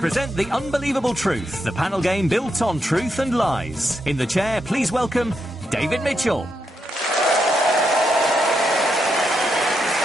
Present The Unbelievable Truth, the panel game built on truth and lies. In the chair, please welcome David Mitchell.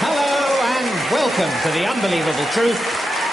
Hello and welcome to The Unbelievable Truth,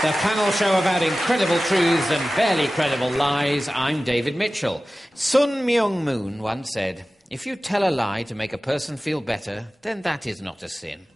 the panel show about incredible truths and barely credible lies. I'm David Mitchell. Sun Myung Moon once said, If you tell a lie to make a person feel better, then that is not a sin.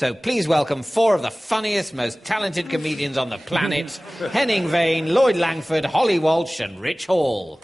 So please welcome four of the funniest, most talented comedians on the planet Henning Wehn, Lloyd Langford, Holly Walsh, and Rich Hall.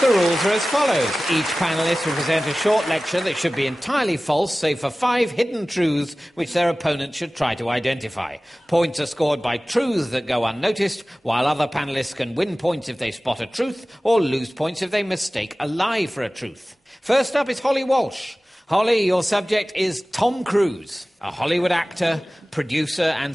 The rules are as follows. Each panellist will present a short lecture that should be entirely false, save for five hidden truths which their opponent should try to identify. Points are scored by truths that go unnoticed, while other panellists can win points if they spot a truth or lose points if they mistake a lie for a truth. First up is Holly Walsh. Holly, your subject is Tom Cruise, a Hollywood actor, producer, and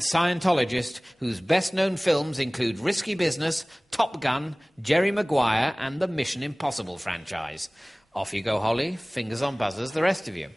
Scientologist whose best known films include Risky Business, Top Gun, Jerry Maguire, and the Mission Impossible franchise. Off you go, Holly. Fingers on buzzers, the rest of you.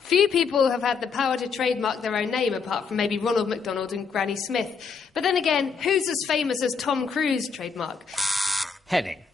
Few people have had the power to trademark their own name apart from maybe Ronald McDonald and Granny Smith. But then again, who's as famous as Tom Cruise trademark? Henning.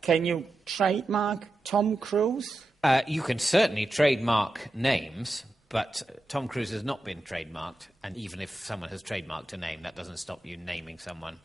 Can you trademark Tom Cruise? Uh, you can certainly trademark names, but Tom Cruise has not been trademarked, and even if someone has trademarked a name, that doesn't stop you naming someone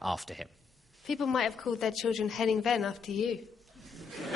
after him. People might have called their children Henning Wehn after you.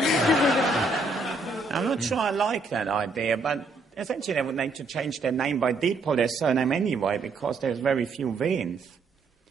I'm not sure I like that idea, but essentially they would need to change their name by default their surname anyway, because there's very few veins.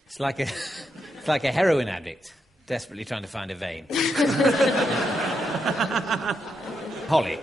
It's like a, it's like a heroin addict desperately trying to find a vein. Holly.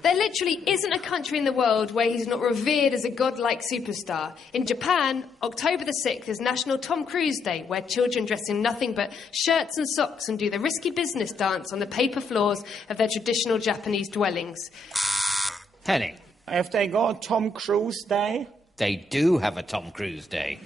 There literally isn't a country in the world where he's not revered as a godlike superstar. In Japan, October the 6th is National Tom Cruise Day, where children dress in nothing but shirts and socks and do the risky business dance on the paper floors of their traditional Japanese dwellings. Henning. Have they got Tom Cruise Day? They do have a Tom Cruise Day.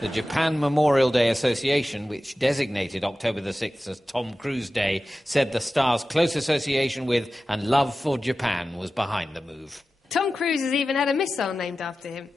The Japan Memorial Day Association, which designated October the 6th as Tom Cruise Day, said the star's close association with and love for Japan was behind the move. Tom Cruise has even had a missile named after him.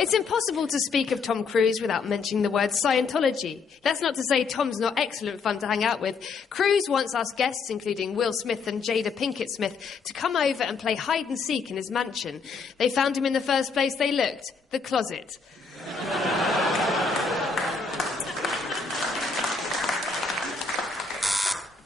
It's impossible to speak of Tom Cruise without mentioning the word Scientology. That's not to say Tom's not excellent fun to hang out with. Cruise once asked guests, including Will Smith and Jada Pinkett Smith, to come over and play hide and seek in his mansion. They found him in the first place they looked the closet.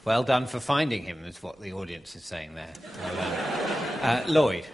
Well done for finding him, is what the audience is saying there. Well uh, Lloyd.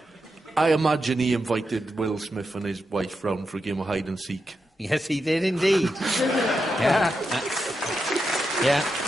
I imagine he invited Will Smith and his wife round for a game of hide and seek. Yes, he did indeed. yeah. yeah.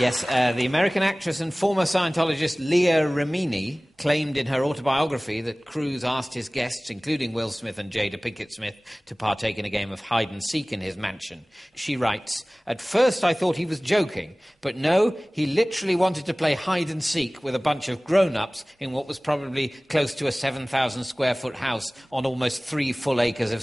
Yes, uh, the American actress and former Scientologist Leah Remini claimed in her autobiography that Cruise asked his guests, including Will Smith and Jada Pinkett Smith, to partake in a game of hide and seek in his mansion. She writes, At first I thought he was joking, but no, he literally wanted to play hide and seek with a bunch of grown ups in what was probably close to a 7,000 square foot house on almost three full acres of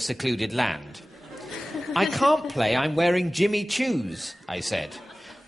secluded land. I can't play, I'm wearing Jimmy Choos, I said.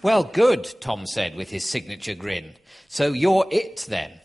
Well, good, Tom said with his signature grin. So you're it then.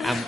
And,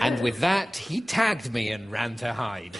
and with that, he tagged me and ran to hide.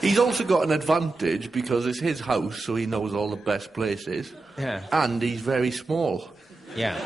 He's also got an advantage because it's his house, so he knows all the best places. Yeah. And he's very small. Yeah.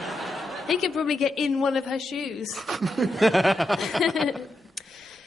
He could probably get in one of her shoes.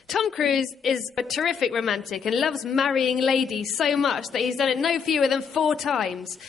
Tom Cruise is a terrific romantic and loves marrying ladies so much that he's done it no fewer than four times.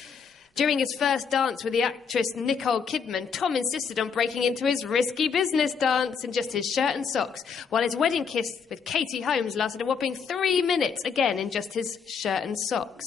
During his first dance with the actress Nicole Kidman, Tom insisted on breaking into his risky business dance in just his shirt and socks, while his wedding kiss with Katie Holmes lasted a whopping three minutes, again in just his shirt and socks.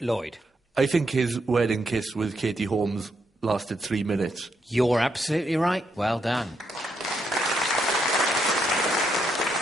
Lloyd. I think his wedding kiss with Katie Holmes lasted three minutes. You're absolutely right. Well done.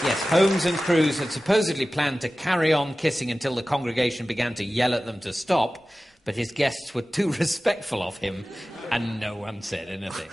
Yes, Holmes and Cruise had supposedly planned to carry on kissing until the congregation began to yell at them to stop, but his guests were too respectful of him, and no one said anything.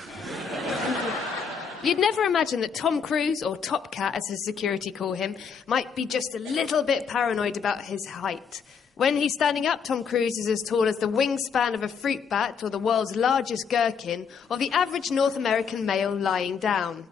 You'd never imagine that Tom Cruise, or Top Cat as his security call him, might be just a little bit paranoid about his height. When he's standing up, Tom Cruise is as tall as the wingspan of a fruit bat or the world's largest gherkin or the average North American male lying down.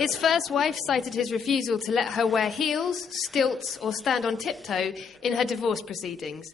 His first wife cited his refusal to let her wear heels, stilts, or stand on tiptoe in her divorce proceedings.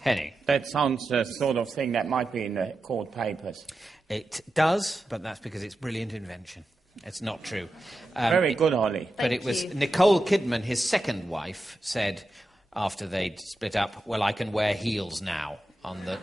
Henning. That sounds the sort of thing that might be in the court papers. It does, but that's because it's brilliant invention. It's not true. Um, Very it- good, Holly. But Thank it was you. Nicole Kidman, his second wife, said after they'd split up, "Well, I can wear heels now." On the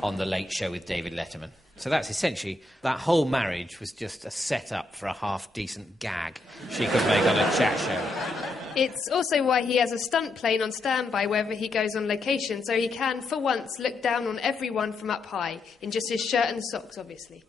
on the Late Show with David Letterman. So that's essentially that whole marriage was just a setup for a half decent gag she could make on a chat show. It's also why he has a stunt plane on standby wherever he goes on location, so he can, for once, look down on everyone from up high, in just his shirt and socks, obviously.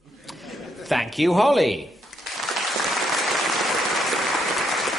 Thank you, Holly.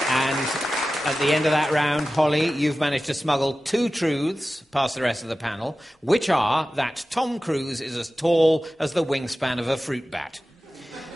And at the end of that round, Holly, you've managed to smuggle two truths past the rest of the panel, which are that Tom Cruise is as tall as the wingspan of a fruit bat.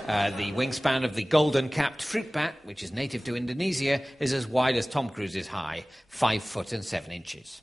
Uh, the wingspan of the golden capped fruit bat, which is native to Indonesia, is as wide as Tom Cruise is high, five foot and seven inches.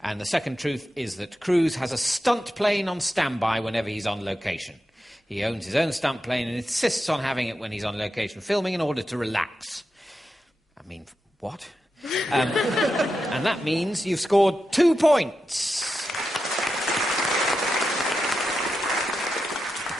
And the second truth is that Cruise has a stunt plane on standby whenever he's on location. He owns his own stunt plane and insists on having it when he's on location filming in order to relax. I mean, what? Um, and that means you've scored two points.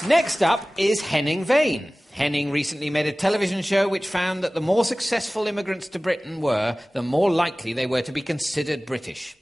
Next up is Henning Wehn. Henning recently made a television show which found that the more successful immigrants to Britain were, the more likely they were to be considered British.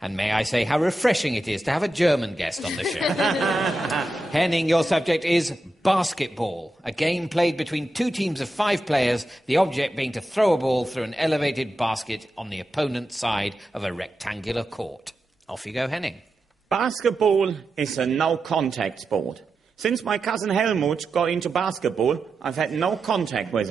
And may I say how refreshing it is to have a German guest on the show. Henning, your subject is basketball, a game played between two teams of five players, the object being to throw a ball through an elevated basket on the opponent's side of a rectangular court. Off you go, Henning. Basketball is a no contact sport. Since my cousin Helmut got into basketball, I've had no contact with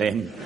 him.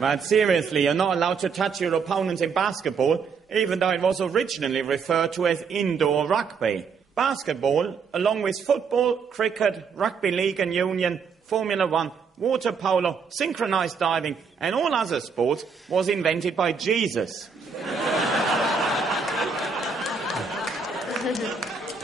but seriously, you're not allowed to touch your opponents in basketball, even though it was originally referred to as indoor rugby. Basketball, along with football, cricket, rugby league and union, Formula One, water polo, synchronized diving, and all other sports, was invented by Jesus.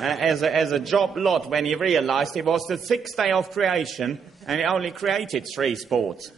as, a, as a job lot when he realized it was the sixth day of creation and he only created three sports.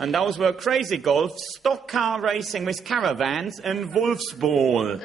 And those were crazy golf, stock car racing with caravans, and wolf's ball.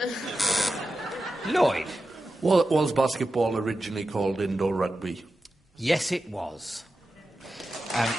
Lloyd. Wa- Was basketball originally called indoor rugby? Yes, it was. Um,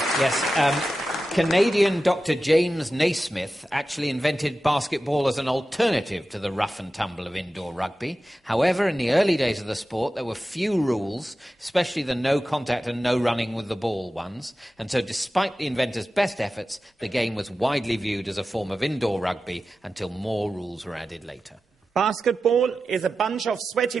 yes, um, Canadian Dr. James Naismith actually invented basketball as an alternative to the rough and tumble of indoor rugby. However, in the early days of the sport, there were few rules, especially the no contact and no running with the ball ones. And so, despite the inventor's best efforts, the game was widely viewed as a form of indoor rugby until more rules were added later. Basketball is a bunch of sweaty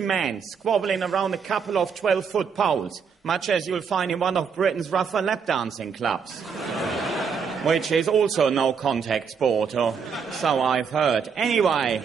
men squabbling around a couple of 12 foot poles, much as you'll find in one of Britain's rougher lap dancing clubs. Which is also no contact sport, or so I've heard. Anyway,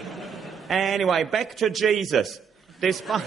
anyway, back to Jesus. Despite,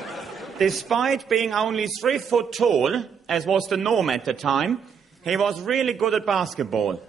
despite being only three foot tall, as was the norm at the time, he was really good at basketball.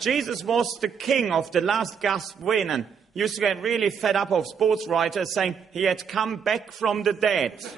Jesus was the king of the last gasp win and used to get really fed up of sports writers saying he had come back from the dead.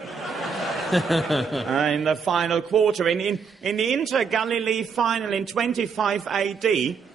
Uh, in the final quarter. In, in, in the Inter Galilee final in 25 AD,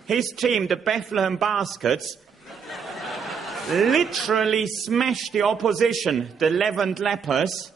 his team, the Bethlehem Baskets, literally smashed the opposition, the Levant Lepers.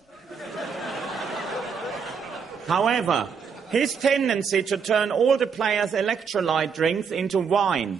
However, his tendency to turn all the players' electrolyte drinks into wine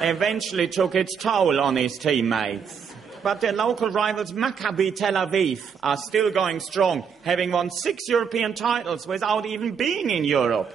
eventually took its toll on his teammates. But their local rivals Maccabi Tel Aviv are still going strong, having won six European titles without even being in Europe.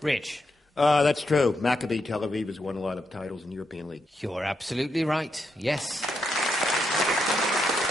Rich. Uh, that's true. Maccabi Tel Aviv has won a lot of titles in European League. You're absolutely right. Yes.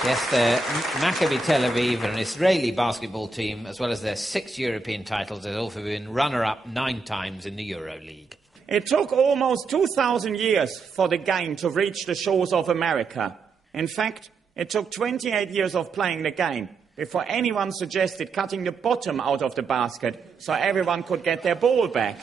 Yes, the Maccabi Tel Aviv are an Israeli basketball team, as well as their six European titles. They've also been runner-up nine times in the Euro League. It took almost 2,000 years for the game to reach the shores of America. In fact, it took 28 years of playing the game. before anyone suggested cutting the bottom out of the basket so everyone could get their ball back.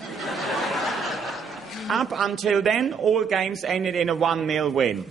Up until then, all games ended in a 1 0 win.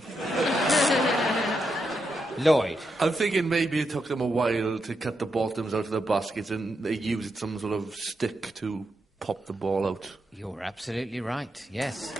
Lloyd. I'm thinking maybe it took them a while to cut the bottoms out of the baskets and they used some sort of stick to pop the ball out. You're absolutely right, yes.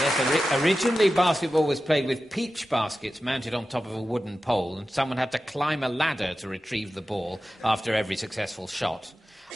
Yes, ori- originally basketball was played with peach baskets mounted on top of a wooden pole, and someone had to climb a ladder to retrieve the ball after every successful shot.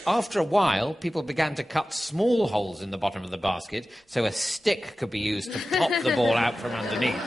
After a while, people began to cut small holes in the bottom of the basket so a stick could be used to pop the ball out from underneath.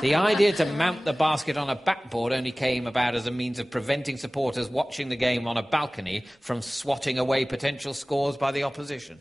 The idea to mount the basket on a backboard only came about as a means of preventing supporters watching the game on a balcony from swatting away potential scores by the opposition.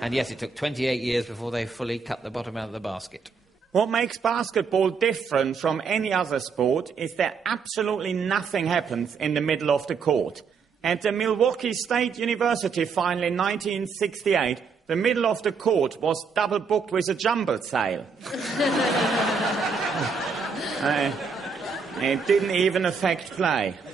And yes, it took 28 years before they fully cut the bottom out of the basket. What makes basketball different from any other sport is that absolutely nothing happens in the middle of the court. At the Milwaukee State University final in 1968, the middle of the court was double booked with a jumble sale. Uh, it didn't even affect play.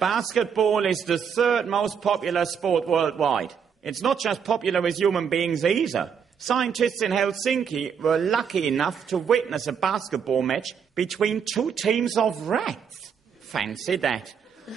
Basketball is the third most popular sport worldwide. It's not just popular with human beings either. Scientists in Helsinki were lucky enough to witness a basketball match between two teams of rats. Fancy that.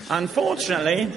Unfortunately,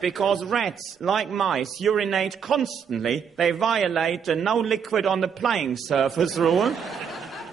because rats, like mice, urinate constantly, they violate the no liquid on the playing surface rule.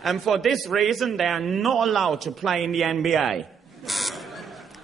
And for this reason, they are not allowed to play in the NBA.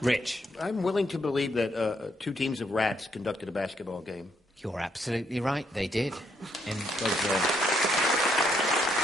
Rich. I'm willing to believe that uh, two teams of rats conducted a basketball game. You're absolutely right, they did. In, Because,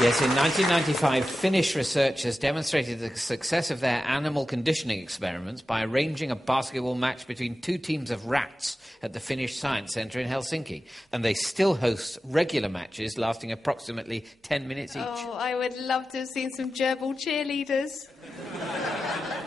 yes, in 1995, Finnish researchers demonstrated the success of their animal conditioning experiments by arranging a basketball match between two teams of rats at the Finnish Science Centre in Helsinki. And they still host regular matches lasting approximately 10 minutes each. Oh, I would love to have seen some gerbil cheerleaders.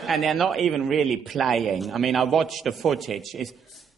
And they're not even really playing. I mean, I watched the footage. It's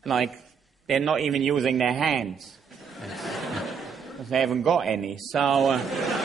like they're not even using their hands. they haven't got any. So. Uh,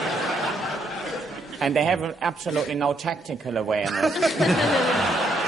and they have absolutely no tactical awareness.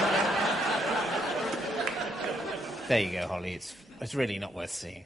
There you go, Holly. It's, it's really not worth seeing.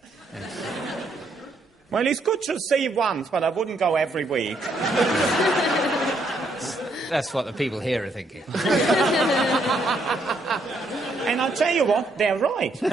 well, it's good to see once, but I wouldn't go every week. That's what the people here are thinking. And I'll tell you what, they're right. uh,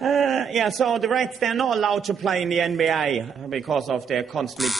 yeah, so the Reds, they're not allowed to play in the NBA because of their constantly.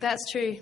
That's true.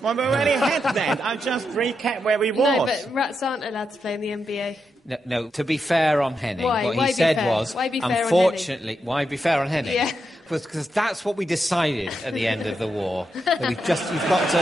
Well, we already had that. I'll just recap where we was. No, but rats aren't allowed to play in the NBA. No, no, to be fair on Henning, Why? what Why he be said fair? was, Why be fair on unfortunately, why be fair on Henning? Yeah. Because that's what we decided at the end of the war. that we just, you've got to.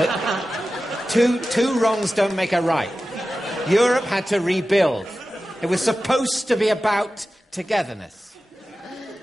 that two, two wrongs don't make a right. Europe had to rebuild. It was supposed to be about togetherness.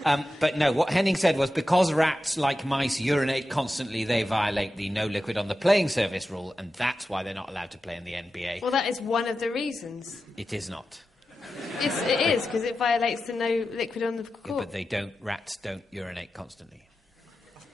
Um, but no, what Henning said was because rats, like mice, urinate constantly, they violate the no liquid on the playing surface rule, and that's why they're not allowed to play in the NBA. Well, that is one of the reasons. It is not. It's, it is, because it violates the no liquid on the Yeah, court. but they don't. Rats don't urinate constantly.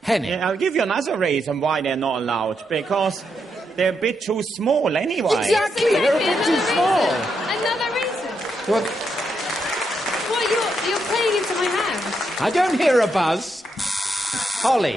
Henning. Yeah, I'll give you another reason why they're not allowed. Because they're a bit too small anyway. Exactly, they're a bit Another too reason. small. Another reason. Well, What, you're, you're playing into my hands. I don't hear a buzz. Holly,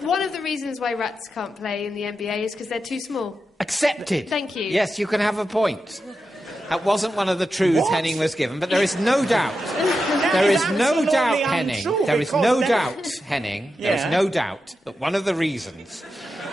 One of the reasons why rats can't play in the NBA is because they're too small. accepted. Thank you. Yes, you can have a point. That wasn't one of the truths What? Henning was given, but there is no doubt. There is is no doubt, untrue, Henning. There is because no that- doubt, Henning. There is no doubt that one of the reasons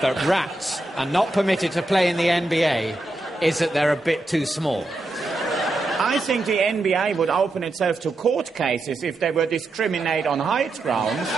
that rats are not permitted to play in the NBA is that they're a bit too small. I think the NBA would open itself to court cases if they were discriminate on height grounds.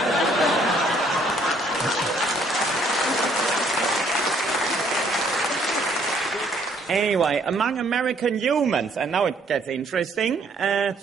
anyway, among American humans, and now it gets interesting. Uh,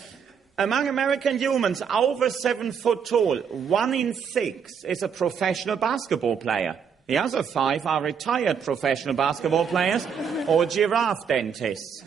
among American humans over seven foot tall, one in six is a professional basketball player. The other five are retired professional basketball players or giraffe dentists.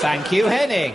Thank you, Henning.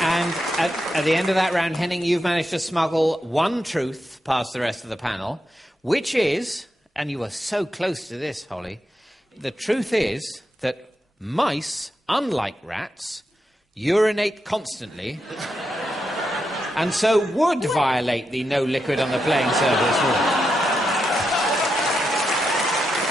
And at, at the end of that round, Henning, you've managed to smuggle one truth past the rest of the panel, which is, And you were so close to this, Holly. The truth is that mice, unlike rats, urinate constantly and so would violate the no liquid on the playing surface rule.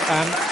Um,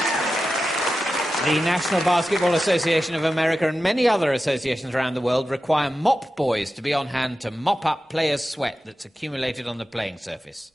the National Basketball Association of America and many other associations around the world require mop boys to be on hand to mop up players' sweat that's accumulated on the playing surface.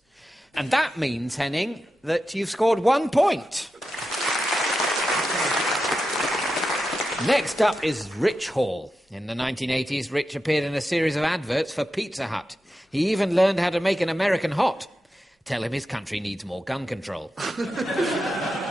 And that means, Henning, that you've scored one point. Next up is Rich Hall. In the 1980s, Rich appeared in a series of adverts for Pizza Hut. He even learned how to make an American hot. Tell him his country needs more gun control.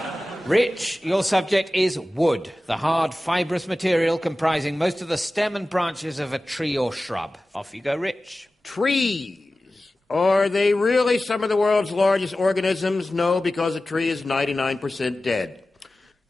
Rich, your subject is wood, the hard, fibrous material comprising most of the stem and branches of a tree or shrub. Off you go, Rich. Trees. Are they really some of the world's largest organisms? No, because a tree is 99% dead.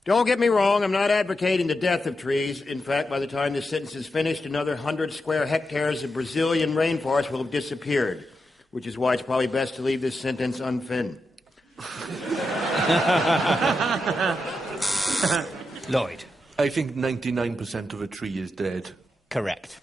Don't get me wrong, I'm not advocating the death of trees. In fact, by the time this sentence is finished, another 100 square hectares of Brazilian rainforest will have disappeared, which is why it's probably best to leave this sentence unfinished. Lloyd. I think 99% of a tree is dead. Correct.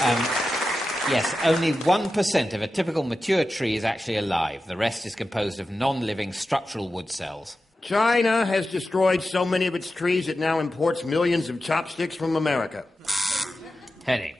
Um, yes, only 1% of a typical mature tree is actually alive. The rest is composed of non living structural wood cells. China has destroyed so many of its trees it now imports millions of chopsticks from America. Henning.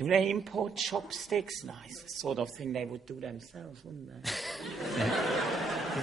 Do they import chopsticks? Nice sort of thing they would do themselves, wouldn't they?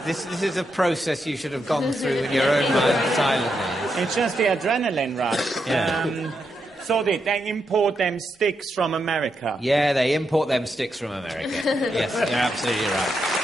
This, this is a process you should have gone through in your own mind silently. It's just the adrenaline rush. Yeah. Um, so did they import them sticks from America? Yeah, they import them sticks from America. yes, you're absolutely right.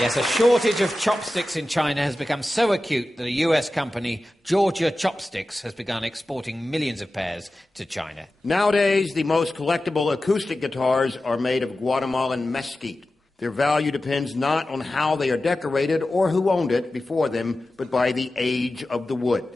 Yes, a shortage of chopsticks in China has become so acute that a US company, Georgia Chopsticks, has begun exporting millions of pairs to China. Nowadays, the most collectible acoustic guitars are made of Guatemalan mesquite. Their value depends not on how they are decorated or who owned it before them, but by the age of the wood.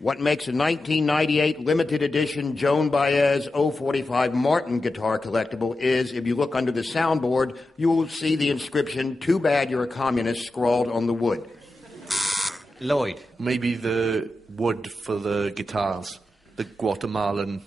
What makes a 1998 limited edition Joan Baez 045 Martin guitar collectible is, if you look under the soundboard, you will see the inscription, Too bad you're a communist, scrawled on the wood. Lloyd. Maybe the wood for the guitars. The Guatemalan.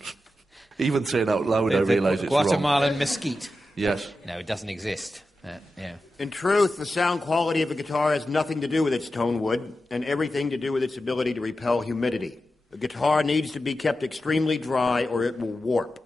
Even saying out loud, I The realise it's wrong. Guatemalan mesquite. Yes. No, it doesn't exist. Uh, yeah. In truth, the sound quality of a guitar has nothing to do with its tone wood and everything to do with its ability to repel humidity. A guitar needs to be kept extremely dry or it will warp.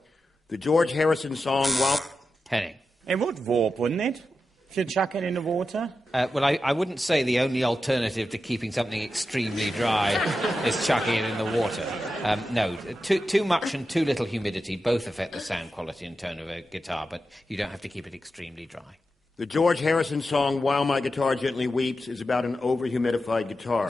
The George Harrison song, While Henning. It would warp, wouldn't it? If you chuck it in the water? Uh, well, I, I wouldn't say the only alternative to keeping something extremely dry is chucking it in the water. Um, no, too, too much and too little humidity both affect the sound quality and tone of a guitar, but you don't have to keep it extremely dry. The George Harrison song, While My Guitar Gently Weeps, is about an overhumidified guitar.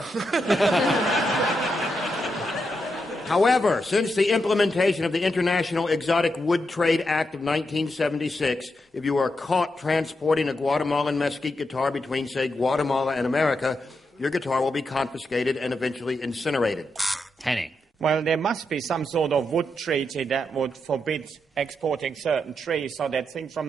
However, since the implementation of the International Exotic Wood Trade Act of 1976, if you are caught transporting a Guatemalan mesquite guitar between, say, Guatemala and America, your guitar will be confiscated and eventually incinerated. Henning. Well, there must be some sort of wood treaty that would forbid exporting certain trees. So that thing from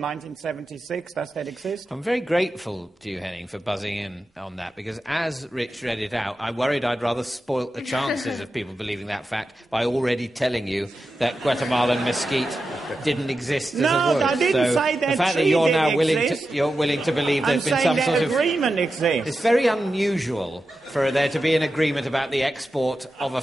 1976, does that exist? I'm very grateful to you, Henning, for buzzing in on that because as Rich read it out, I worried I'd rather spoil the chances of people believing that fact by already telling you that Guatemalan mesquite didn't exist as No, a wood. I didn't so say that the fact that you're now willing exist. to you're willing to believe I'm there's been some sort of agreement exists. It's very unusual for there to be an agreement about the export of a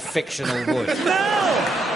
fictional wood.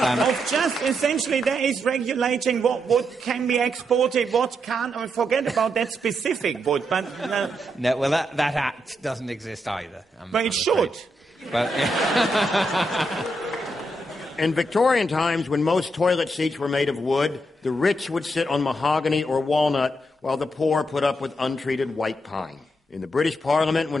of just essentially that is regulating what wood can be exported, what can't. I mean, forget about that specific wood, but uh, no, well, that, that act doesn't exist either. I'm- But it I'm should. afraid. But, yeah. In Victorian times, when most toilet seats were made of wood, the rich would sit on mahogany or walnut, while the poor put up with untreated white pine. In the British Parliament, when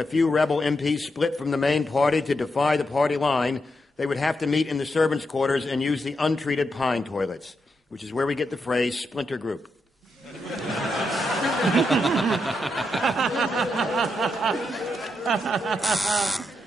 a few rebel MPs split from the main party to defy the party line, they would have to meet in the servants' quarters and use the untreated pine toilets, which is where we get the phrase splinter group.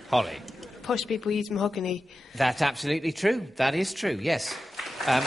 Holly. Posh people use mahogany. That's absolutely true. That is true, yes. Um,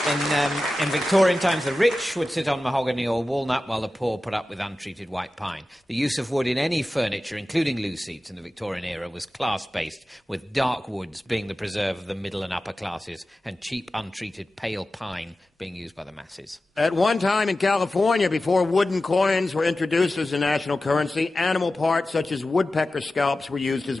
In, um, in Victorian times, the rich would sit on mahogany or walnut while the poor put up with untreated white pine. The use of wood in any furniture, including loo seats in the Victorian era, was class based, with dark woods being the preserve of the middle and upper classes, and cheap, untreated pale pine being used by the masses. At one time in California, before wooden coins were introduced as the national currency, animal parts such as woodpecker scalps were used as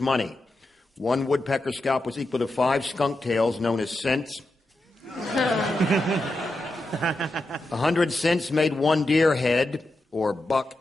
money. One woodpecker scalp was equal to five skunk tails, known as cents. A hundred cents made one deer head, or buck.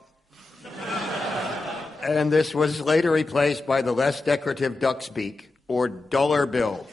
And this was later replaced by the less decorative duck's beak, or dollar bill.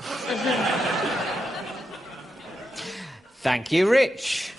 Thank you, Rich.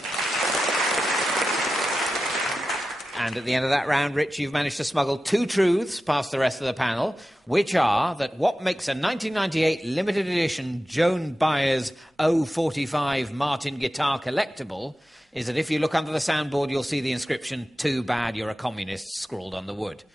And at the end of that round, Rich, you've managed to smuggle two truths past the rest of the panel, which are that what makes a 1998 limited edition Joan Baez 045 Martin guitar collectible is that if you look under the soundboard, you'll see the inscription, Too bad you're a communist, scrawled on the wood.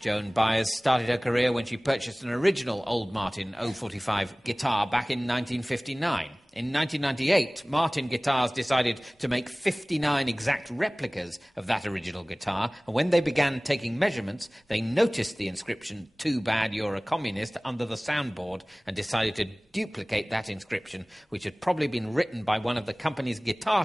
Joan Baez started her career when she purchased an original Old Martin 045 guitar back in 1959. In 1998, Martin Guitars decided to make 59 exact replicas of that original guitar, and when they began taking measurements, they noticed the inscription, Too bad you're a communist, under the soundboard and decided to duplicate that inscription, which had probably been written by one of the company's guitar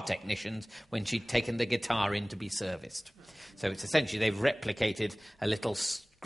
technicians when she'd taken the guitar in to be serviced. So it's essentially they've replicated a little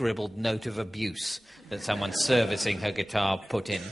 scribbled note of abuse that someone servicing her guitar put in.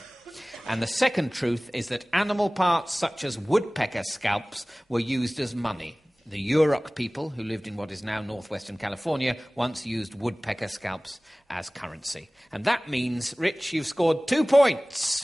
And the second truth is that animal parts such as woodpecker scalps were used as money. The Yurok people, who lived in what is now northwestern California, once used woodpecker scalps as currency. And that means, Rich, you've scored two points.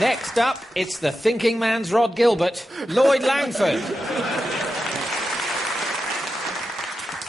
Next up, it's the thinking man's Rod Gilbert, Lloyd Langford.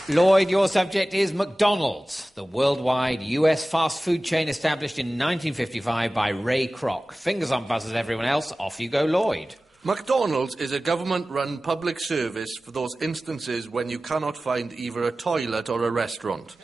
Lloyd, your subject is McDonald's, the worldwide US fast food chain established in 1955 by Ray Kroc. Fingers on buzzers, everyone else. Off you go, Lloyd. McDonald's is a government run public service for those instances when you cannot find either a toilet or a restaurant.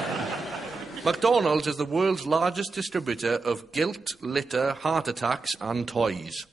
McDonald's is the world's largest distributor of guilt, litter, heart attacks, and toys.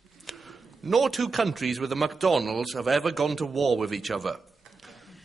No two countries with a McDonald's have ever gone to war with each other.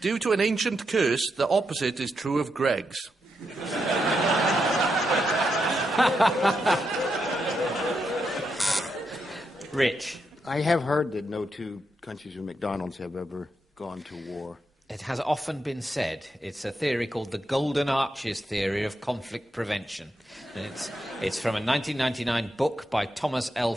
Due to an ancient curse, the opposite is true of Greggs. Rich. I have heard that no two countries with McDonald's have ever gone to war. It has often been said it's a theory called the Golden Arches theory of conflict prevention. And it's, it's from a 1999 book by Thomas L.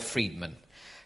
Friedman.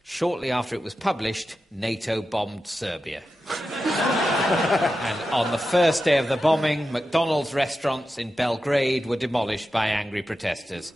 Shortly after it was published, NATO bombed Serbia. and on the first day of the bombing, McDonald's restaurants in Belgrade were demolished by angry protesters.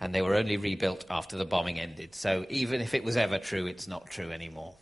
And they were only rebuilt after the bombing ended. So even if it was ever true, it's not true anymore.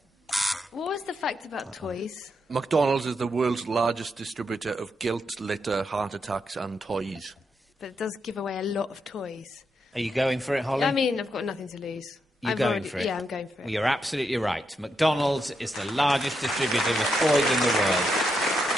What was the fact about toys? McDonald's is the world's largest distributor of guilt, litter, heart attacks, and toys. But it does give away a lot of toys. Are you going for it, Holly? I mean, I've got nothing to lose. You're I've going already- for it? Yeah, I'm going for it. Well, you're absolutely right. McDonald's is the largest distributor of toys in the world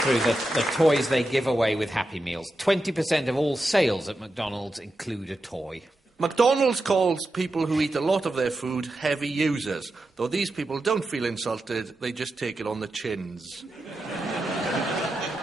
through the, the toys they give away with Happy Meals. 20% of all sales at McDonald's include a toy. McDonald's calls people who eat a lot of their food heavy users, though these people don't feel insulted, they just take it on the chins.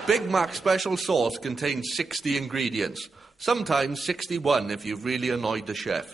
Big Mac special sauce contains 60 ingredients, sometimes 61 if you've really annoyed the chef.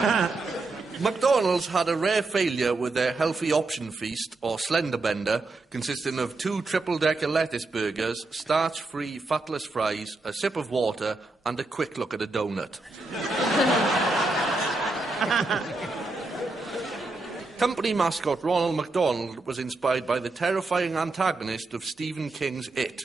McDonald's had a rare failure with their healthy option feast, or slender bender, consisting of two triple decker lettuce burgers, starch free fatless fries, a sip of water, and a quick look at a donut. Company mascot Ronald McDonald was inspired by the terrifying antagonist of Stephen King's It.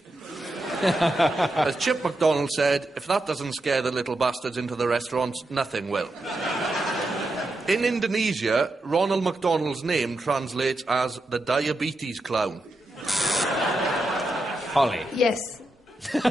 As Chip McDonald said, if that doesn't scare the little bastards into the restaurants, nothing will. In Indonesia, Ronald McDonald's name translates as the diabetes clown. Holly. Yes. no,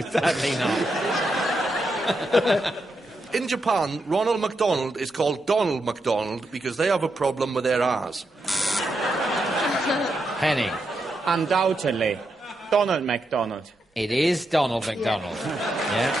certainly not. In Japan, Ronald McDonald is called Donald McDonald because they have a problem with their R's. Penny. Undoubtedly. Donald MacDonald. It is Donald McDonald. Yeah.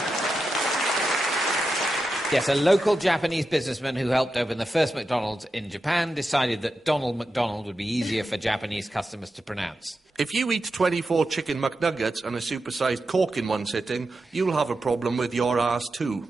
Yes, a local Japanese businessman who helped open the first McDonald's in Japan decided that Donald McDonald would be easier for Japanese customers to pronounce. If you eat 24 chicken McNuggets and a supersized Coke in one sitting, you'll have a problem with your ass too.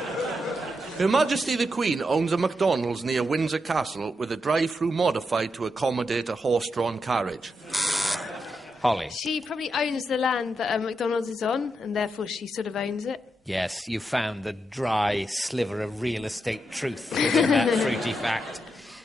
Her Majesty the Queen owns a McDonald's near Windsor Castle with a drive through modified to accommodate a horse drawn carriage. Holly. She probably owns the land that uh, McDonald's is on, and therefore she sort of owns it. Yes, you found the dry sliver of real estate truth within that fruity fact.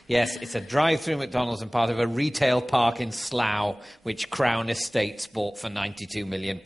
Yes, it's a drive through McDonald's and part of a retail park in Slough, which Crown Estates bought for £92 million.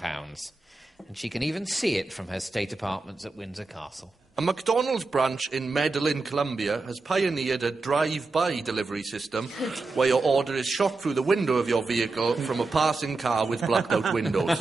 And she can even see it from her state apartments at Windsor Castle. A McDonald's branch in Medellin, Colombia has pioneered a drive by delivery system where your order is shot through the window of your vehicle from a passing car with blacked out windows.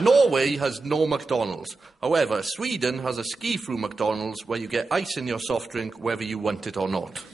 Norway has no McDonald's. However, Sweden has a ski through McDonald's where you get ice in your soft drink whether you want it or not.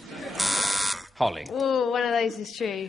Holly. Oh, one of those is true.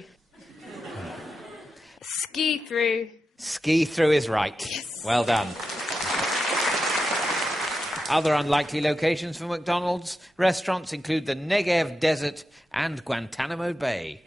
Ski through. Ski through is right. Well done. Other unlikely locations for McDonald's restaurants include the Negev Desert and Guantanamo Bay.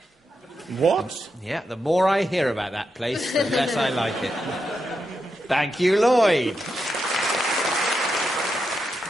What? Yeah, the more I hear about that place, the less I like it. Thank you, Lloyd.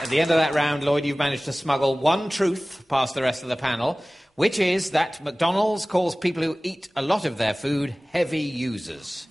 At the end of that round, Lloyd, you've managed to smuggle one truth past the rest of the panel, which is that McDonald's calls people who eat a lot of their food heavy users.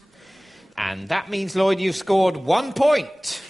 And that means, Lloyd, you've scored one point.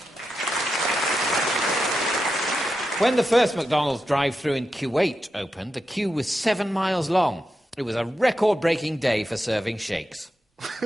When the first McDonald's drive through in Kuwait opened, the queue was seven miles long. It was a record breaking day for serving shakes.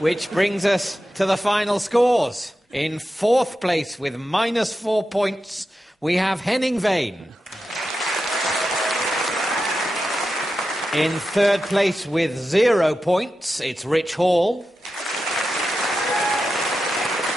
Which brings us to the final scores. In fourth place with minus four points, we have Henning Wehn. In third place with zero points, it's Rich Hall.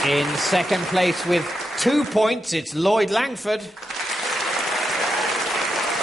In second place with two points, it's Lloyd Langford.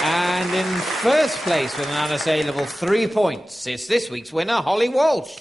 And in first place with an unassailable three points, it's this week's winner, Holly Walsh.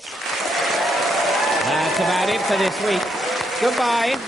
That's about it for this week. Goodbye.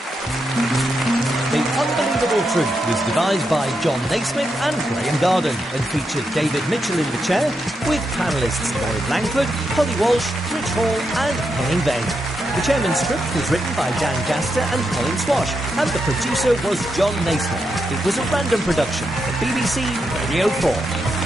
The Unbelievable Truth was devised by Jon Naismith and Graeme Garden and featured David Mitchell in the chair with panellists Lloyd Langford, Holly Walsh, Rich Hall and Henning Wehn. The chairman's script was written by Dan Gaster and Colin Swash and the producer was Jon Naismith. It was a random production for BBC Radio 4.